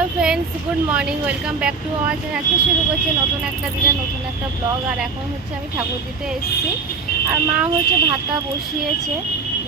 Hello friends, good morning, welcome back to our channel. আজকে শুরু করছে নতুন একটা দিনে নতুন একটা ব্লগ, আর এখন হচ্ছে আমি ঠাকুর দিতে এসেছি। আর মা হচ্ছে ভাতটা বসিয়েছে।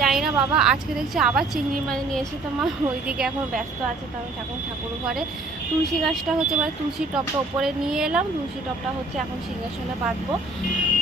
জানি না বাবা, আজকে দেখছি আবার চিংড়ি মাছ নিয়ে এসে তো মা ওইদিকে এখন ব্যস্ত আছে, তো আমি এখন ঠাকুর ঘরে। তুলসী গাছটা হচ্ছে মানে তুলসী টপটা ওপরে নিয়ে এলাম, তুলসী টপটা হচ্ছে এখন সিংহাসনে বাঁধবো।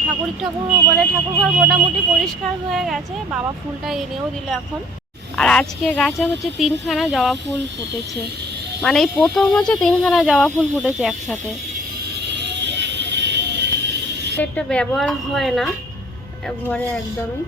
ঠাকুর ঠাকুর মানে ঠাকুর ঘর মোটামুটি পরিষ্কার হয়ে গেছে, বাবা ফুলটা এনেও দিল এখন। আর আজকে গাছে হচ্ছে তিনখানা জবা ফুল ফুটেছে। মানে এই প্রথম হচ্ছে তিনখানা জবা ফুল ফুটেছে একসাথে। একটা ব্যবহার হয় না, ঘরে একদমই।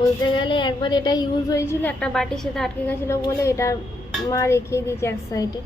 বলতে গেলে একবার এটা ইউজ হয়েছিল, একটা বাটির সাথে আটকে গেছিল বলে এটা মা রেখে দিয়েছে এক সাইডে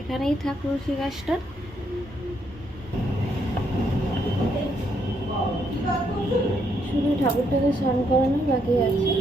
এখানেই থাক তুলসী গাছটা শুধু ঠাকুরটাকে স্নান করানো বাকি আছে।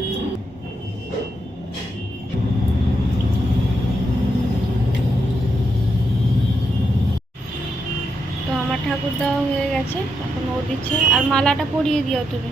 তো আমার ঠাকুর দেওয়া হয়ে গেছে, এখন ও দিচ্ছে। আর মালাটা পরিয়ে দিও তুমি।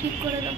ঠিক করে দাও।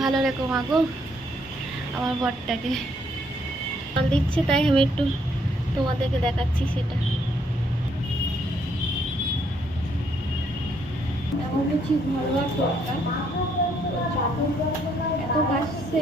ভালো রেখো মাগো আমার বরটাকে। দিচ্ছে, তাই আমি একটু তোমাদেরকে দেখাচ্ছি সেটা। এত বাসছে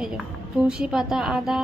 এই যে, তুলসী পাতা, আদা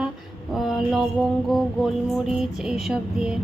লবঙ্গ, গোলমরিচ এইসব দিয়ে।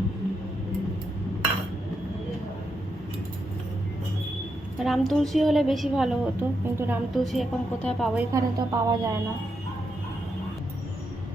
রাম তুলসী হলে বেশি ভালো হতো, কিন্তু রাম তুলসী এখন কোথায় পাবো? এখানে তো পাওয়া যায় না।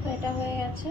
তো এটা হয়ে গেছে।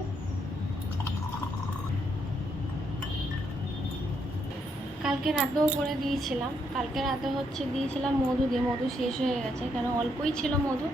কালকে রাতেও করে দিয়েছিলাম। কালকে রাতে হচ্ছে দিয়েছিলাম মধু দিয়ে। মধু শেষ হয়ে গেছে। কেন? অল্পই ছিল মধু।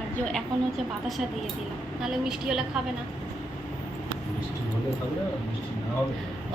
আর যে এখন হচ্ছে বাতাসা দিয়ে দিলাম। নাহলে মিষ্টি হলে খাবে না।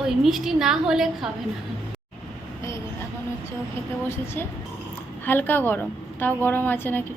ওই মিষ্টি না হলে খাবে না। এখন হচ্ছে ও খেতে বসেছে। হালকা গরম। তাও গরম আছে নাকি?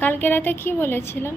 কালকে রাতে কি বলেছিলাম?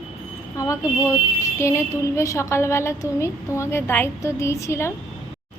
আমাকে ব- টেনে তুলবে সকালবেলা তুমি। তোমাকে দায়িত্ব দিয়েছিলাম।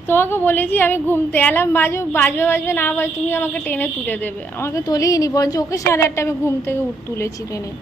তোমাকে বলেছি আমি ঘুমতে এলাম বাজবে বাজবে বাজবে না বাজ তুমি আমাকে টেনে তুলে দেবে। আমাকে তোলেই নি বঞ্চ ওকে সাড়ে আটটা আমি ঘুম থেকে উঠ, তুলেছি টেনে।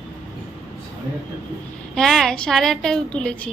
হ্যাঁ সাড়ে আটটায় তুলেছি।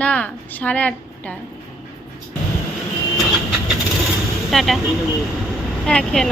না, সাড়ে আটটায়। টাটা। হ্যাঁ খেয়ে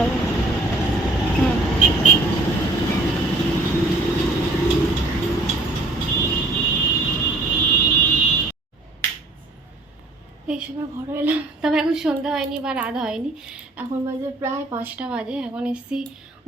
সময় ঘরে এলাম তবে এখন সন্ধ্যা হয়নি বা রাত হয়নি। এখন বাজে প্রায় পাঁচটা বাজে, এখন এসছি,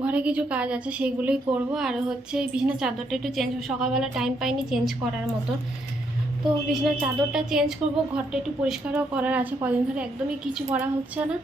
ঘরে কিছু কাজ আছে সেইগুলোই করব। আর হচ্ছে এই বিছানার চাদরটা একটু চেঞ্জ সকালবেলা টাইম পাইনি চেঞ্জ করার মতো। তো বিছানার চাদরটা চেঞ্জ করব, ঘরটা একটু পরিষ্কারও করার আছে, কদিন ধরে একদমই কিছু করা হচ্ছে না।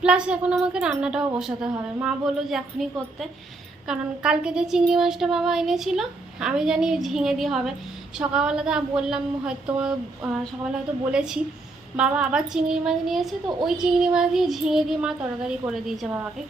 প্লাস এখন আমাকে রান্নাটাও বসাতে হবে। মা বলল যে এখনই করতে। কারণ কালকে যে চিংড়ি মাছটা বাবা এনেছিল, আমি জানি ঝিঙে দিয়ে হবে। সকালবেলা তো বললাম, হয়তো সকালবেলা হয়তো বলেছি। বাবা আবার চিংড়ি মাছ নিয়েছে তো ওই চিংড়ি মাছ দিয়ে ঝিঙে দিয়ে মা তরকারি করে দিয়েছে বাবাকে।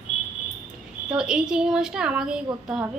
তো এই চিংড়ি মাছটা আমাকেই করতে হবে।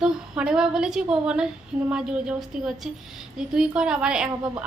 তো অনেকবার বলেছি করব না, কিন্তু মা জোর জবস্তি করছে যে তুই কর, আবার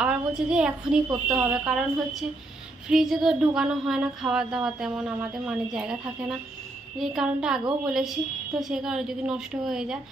আবার বলছে যে এখনই করতে হবে। কারণ হচ্ছে ফ্রিজে তো ঢোকানো হয় না, খাবার দাবার তেমন আমাদের মানে জায়গা থাকে না। যে কারণটা আগেও বলেছি, তো সেই কারণে যদি নষ্ট হয়ে যায়,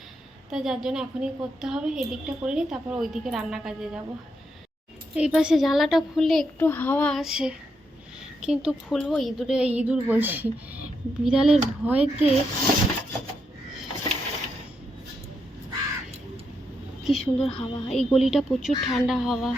তা যার জন্য এখনই করতে হবে। এদিকটা দিকটা করে নিই, তারপর ওই দিকে রান্না কাজে যাব। এই পাশে জানলাটা খুললে একটু হাওয়া আসে। কিন্তু খুলবো ইঁদুরে, ইঁদুর বলছি। বিড়ালের ভয়তে কি সুন্দর হাওয়া। এই গলিটা প্রচুর ঠান্ডা হাওয়া।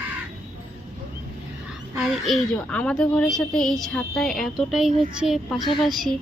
আর এই যে, আমাদের ঘরের সাথে এই ছাদটা এতটাই হচ্ছে পাশাপাশি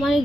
মানে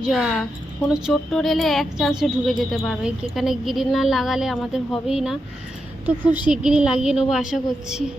কোনো চোট টোট এলে এক চান্সে ঢুকে যেতে পারবে। এখানে গ্রিল না লাগালে আমাদের হবেই না। তো খুব শিগগিরই লাগিয়ে নেব, আশা করছি।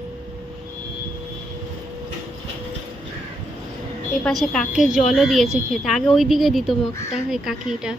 এই পাশে কাকে জলও দিয়েছে খেতে। আগে ওই দিকে দিত এই কাকিটা।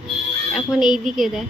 এখন এই দিকে দেয়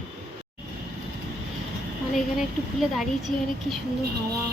মানে এখানে একটু খুলে দাঁড়িয়েছি, এখানে কি সুন্দর হাওয়া।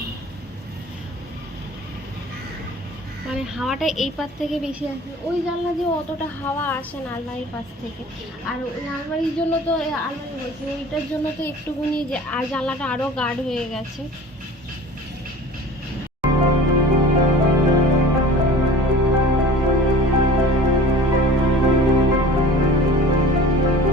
মানে হাওয়াটা এই পাশ থেকে বেশি আসে। ওই জানলা দিয়ে অতটা হাওয়া আসে না আলমারির পাশ থেকে। আর ওই আলমারির জন্য তো, আলমারি বলছি, ওইটার জন্য তো একটুকুনি যে, আর জানলাটা আরও গাঢ় হয়ে গেছে।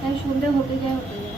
তাই হতে যায় হতে যায়।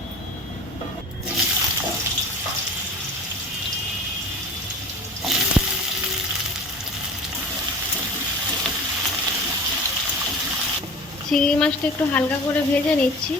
চিংড়ি মাছটা একটু হালকা করে ভেজে নিচ্ছি।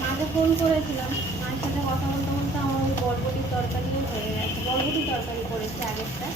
মাকে ফোন করেছিলাম। মায়ের সাথে কথা বলতে বলতে আমার বরবটির তরকারিও হয়ে গেছে। বরবটির তরকারি করেছি আগেরটা।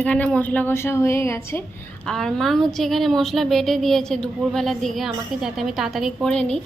এখানে মশলা কষা হয়ে গেছে। আর মা হচ্ছে এখানে মশলা বেটে দিয়েছে দুপুরবেলার দিকে। আমাকে যাতে আমি তাড়াতাড়ি করে নিই।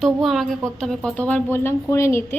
তবুও আমাকে করতে হবে, কতবার বললাম করে নিতে।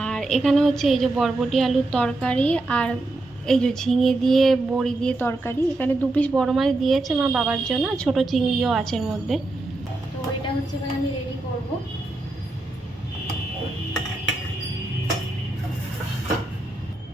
আর এখানে হচ্ছে এই যে বরবটি আলুর তরকারি আর এই যে ঝিঙে দিয়ে, বড়ি দিয়ে তরকারি। এখানে দু পিস বড় মাছ দিয়েছে মা বাবার জন্য আর ছোটো চিংড়িও আছে মধ্যে। তো এটা হচ্ছে এখানে আমি রেডি করব।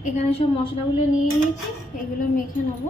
এখানে সব মশলাগুলো নিয়ে নিয়েছি। মেখে নেব।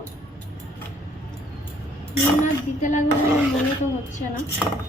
নুন আর দিতে লাগবে বলে মনে তো হচ্ছে না।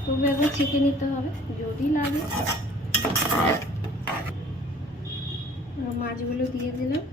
তবু একবার ছেঁকে নিতে হবে, যদি লাগে। মাছগুলো দিয়ে দিলাম।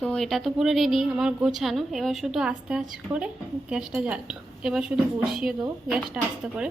তো এটা তো পুরো রেডি আমার গোছানো। এবার শুধু আস্তে আস্তে করে গ্যাসটা জ্বাল এবার শুধু বসিয়ে দেবো গ্যাসটা আস্তে করে।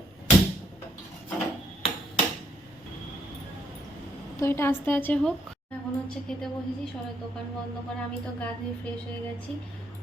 তো এটা আস্তে আস্তে হোক। এখন হচ্ছে খেতে বসেছি, সবাই দোকান বন্ধ করে, আমি তো গা ধুয়ে ফ্রেশ হয়ে গেছি।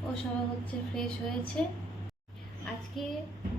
ও সবাই হচ্ছে ফ্রেশ হয়েছে। আজকে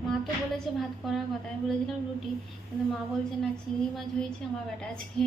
মা তো বলেছে ভাত করার কথা, আমি বলেছিলাম রুটি, কিন্তু মা বলছে, না, চিংড়ি মাছ হয়েছে, আমার বেটা আজকে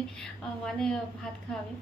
মানে ভাত খাবে।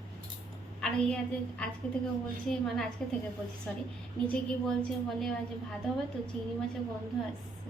আর এই আজকে আজকে থেকে বলছে মানে আজকে থেকে বলছি সরি নিচে গিয়ে বলছে, বলে, আজ ভাত হবে তো চিংড়ি মাছের গন্ধ আসছে।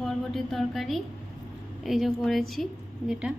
বরবটির তরকারি, এই যে করেছি, যেটা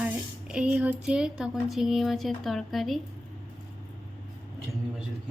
আর এই হচ্ছে তখন চিংড়ি মাছের তরকারি।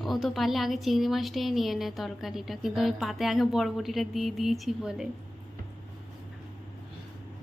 ও তো পারলে আগে চিংড়ি মাছটাই নিয়ে নেয় তরকারিটা কিন্তু আমি হ্যাঁ। পাতে আগে বরবটিটা দিয়ে দিয়েছি বলে।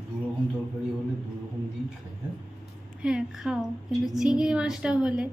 দু রকম তরকারি হলে দু রকম দিই খাই হ্যাঁ? হ্যাঁ খাও। কিন্তু চিংড়ি চিংড়ি মাছটা হলে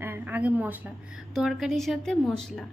হ্যাঁ আগে মশলা তরকারির সাথে মশলা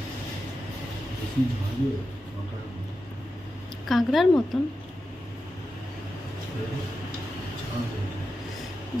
বেশি ঝাঁঝে লঙ্কার মতো। কাঁকড়ার মতন।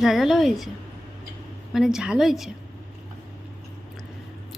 ঝাল ঝাঝালো হয়েছে। মানে ঝাল হয়েছে।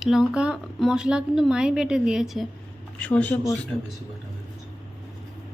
লঙ্কা মশলা কিন্তু মাই বেটে দিয়েছে। সর্ষে পোস্ত।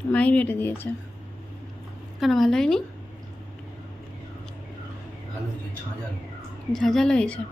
মাই বেটে দিয়েছে। কেন ভালো হয়নি? ঝাঝালো হয়েছে।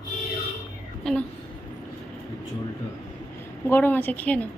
কেন? জলটা গরম আছে খেয়ে না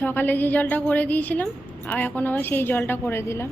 সকালে যে জলটা করে দিয়েছিলাম আর এখন আবার সেই জলটা করে দিলাম।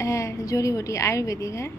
হ্যাঁ জড়িবটি আয়ুর্বেদিক হ্যাঁ।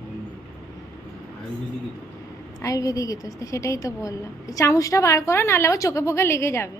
আয়ুর্বেদিকই তো সেটাই তো বললাম। চামচটা বার করো নাহলে আবার চোখে ফোকে লেগে যাবে।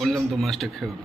বললাম তো মাছটা খেও না।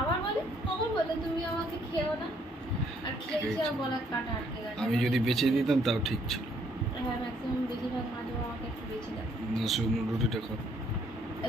আবার বলে কখন বলে তুমি আমাকে খেও না। আমি যদি বেঁচে দিতাম তাও ঠিক ছিল। শুকনো রুটিটা খাও।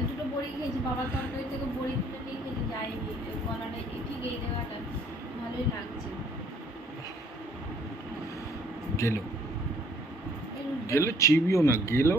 দুটো বড়ি খেয়েছি বাবার তরকারি থেকে বড়ি তুলে নিয়ে খেয়েছি যাইনি। গলাটা ঠিক এই জায়গাটা ভালোই লাগছে। গেল চিবিও না গেল।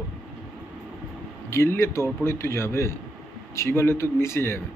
গেললে তারপরে তো যাবে চিবালে তো মিশে যাবে।